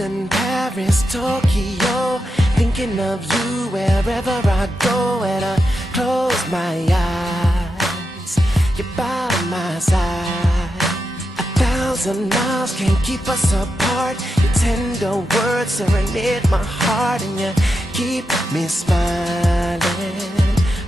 Paris, Tokyo, thinking of you wherever I go and I close my eyes. You're by my side. A thousand miles can't keep us apart. Your tender words serenade my heart and you keep me smiling.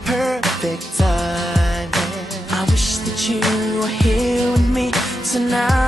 Perfect timing. I wish that you were here with me tonight.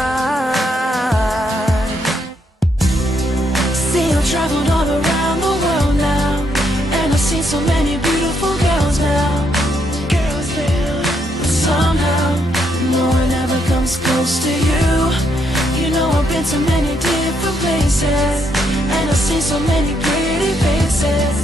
Close to you. You know I've been to many different places, and I've seen so many pretty faces.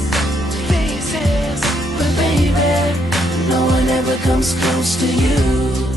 Faces, but baby, no one ever comes close to you.